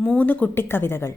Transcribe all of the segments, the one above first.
മൂന്ന് കുട്ടിക്കവിതകൾ.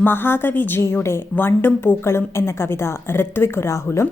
മഹാകവി ജിയുടെ വണ്ടും പൂക്കളും എന്ന കവിത ഋത്വിക് രാഹുലും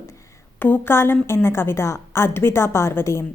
പൂക്കാലം എന്ന കവിത അദ്വിത പാർവതിയും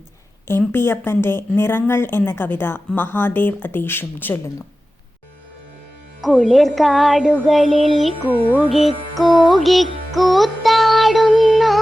എം പി അപ്പന്റെ നിറങ്ങൾ എന്ന കവിത മഹാദേവ് അതീഷും ചൊല്ലുന്നു. കുളിർക്കാടുകളിൽ കൂകി കൂകി കൂത്താടുന്നോരാൺമയിലേ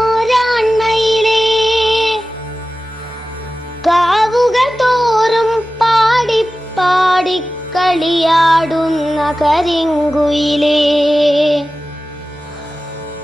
കളിയാടുന്ന കരിങ്കുയിലേ.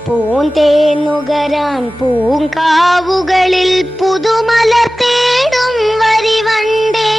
പൂന്തേനുകരാൻ പൂങ്കാവുകളിൽ പുതുമല തേടും വരിവണ്ടേ.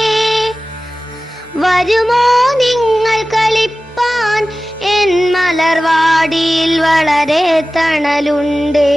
വരുമോ നിങ്ങൾ കളിപ്പാൻ എൻ മലർവാടിയിൽ വളരെ തണലുണ്ടേ.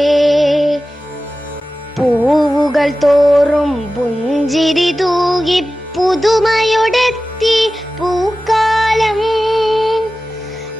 പൂവുകൾ തോറും പുഞ്ചിരി തൂകി പുതുമയൊടെത്തി പൂക്കാലം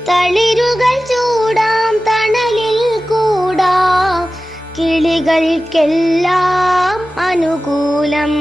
തളിരുകൾ ചൂടാം തണലിൽ കൂടാം. കിളികൾക്കെല്ലാം അനുകൂലം.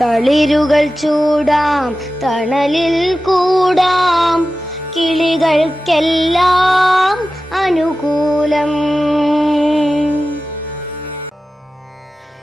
തളിരുകൾ ചൂടാം തണലിൽ കൂടാം. കിളികൾക്കെല്ലാം അനുകൂലം.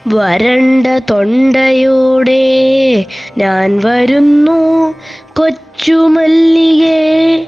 വരണ്ട തൊണ്ടയോടെ ഞാൻ വരുന്നു കൊച്ചുമല്ലികേ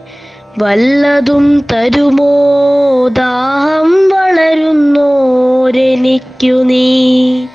വല്ലതും തരുമോ? ദാഹം വളരുന്നോരെനിക്കു നീ.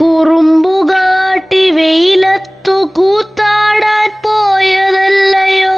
കുറുമ്പുകാട്ടി വെയിലത്തു കൂത്താടാൻ പോയതല്ലയോ?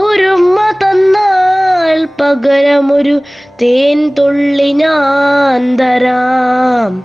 ഒരുമ്മ തന്നാൽ പകരമൊരു തേൻ തുള്ളി ഞാൻ തരാം.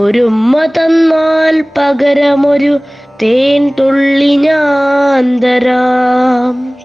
ഒരുമ്മ തന്നാൽ പകരമൊരു തേൻ തുള്ളി ഞാൻ തരാം.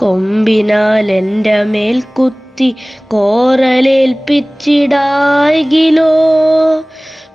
കൊമ്പിനാൽ എന്റെ മേൽ കുത്തി കോറലേൽപ്പിച്ചിടായിലോ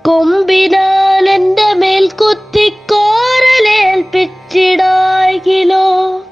കൊമ്പിനാൽ എന്റെ മേൽ കുത്തി കോറലേൽപ്പിച്ചിടായിലോ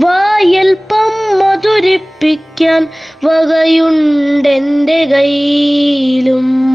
വായൽപ്പം മധുരിപ്പിക്കാൻ വകയുണ്ടെന്റെ കയ്യിലും.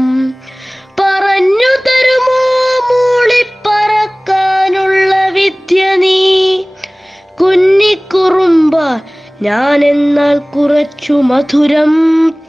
ഞാൻ എന്നാൽ കുറച്ചു മധുരം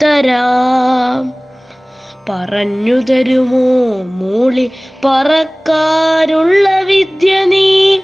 തരാം. പറഞ്ഞു തരുമോ മൂളി പറക്കാരുള്ള വിദ്യ നീ?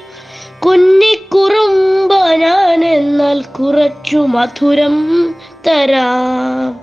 കുഞ്ഞിക്കുറുമ്പ ഞാൻ എന്നാൽ കുറച്ചു മധുരം തരാം.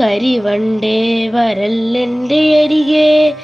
കരിവണ്ടേ വരല്ലെന്റെ അരികെ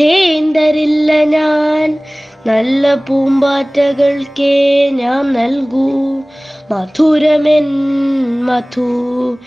തേൻ തരില്ല ഞാൻ. നല്ല പൂമ്പാറ്റകൾക്കേ ഞാൻ നൽകൂ. മധുരമെൻ മധു.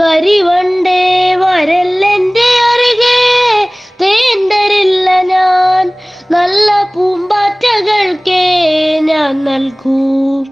കരിവണ്ടേ വരല്ലെന്റെ അരികെ തേന്തരില്ല ഞാൻ. നല്ല പൂമ്പാറ്റകൾക്കേ ഞാൻ നൽകൂ.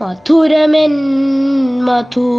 മധുരമെൻ മധു.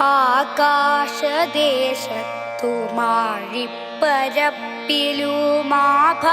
ആകാശദേശത്തു മാഴിപ്പരപ്പിലുമാഭ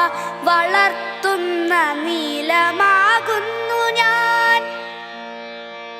വളർത്തുന്ന നീലമാകുന്നു ഞാൻ.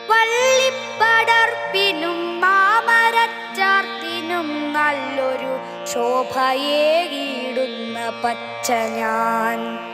വള്ളിപ്പടർപ്പിനും മാമരച്ചാർത്തിനും നല്ലൊരു ശോഭയേകിടുന്ന പച്ച ഞാൻ.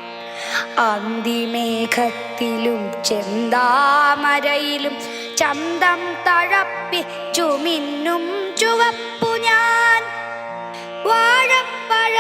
അന്തിമേഘത്തിലും ചെന്താമരയിലും ചന്തം തഴപ്പിച്ചു മിന്നും ചുവപ്പു ഞാൻ.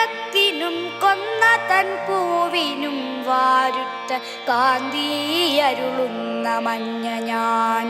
വാഴപ്പഴത്തിനും കൊന്ന തൻ പൂവിനും വാരുറ്റ കാന്തിയരുളുന്ന മഞ്ഞ ഞാൻ.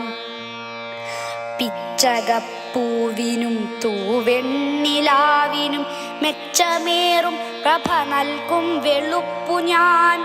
പിച്ചകപ്പൂവിനും തൂവെണ്ണിലാവിനും മെച്ചമേറും പ്രഭ നൽകും വെളുപ്പു ഞാൻ.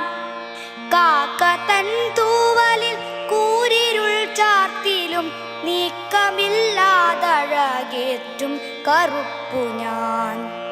കാക്ക തൻ തൂവലിൽ കൂരിരുൾ ചാർത്തിലും നീക്കമില്ലാതഴകേറ്റും കറുപ്പു ഞാൻ.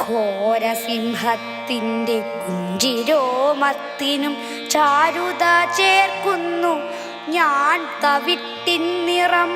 ഘോരസിംഹത്തിന്റെ കുഞ്ചിരോമത്തിനും ചാരുത ചേർക്കുന്നു. ഞാൻ തവിട്ടിൻ നിറം.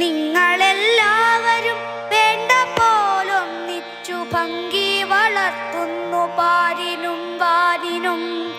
നിങ്ങളെല്ലാവരും വേണ്ട പോലൊന്നിച്ചു ഭംഗി വളർത്തുന്നു പാരിനും വാരിനും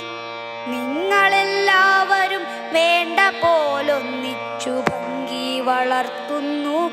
നിങ്ങളെല്ലാവരും വേണ്ട പോലൊന്നിച്ചു ഭംഗി വളർത്തുന്നു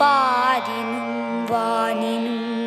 പാരിനും വാനിനും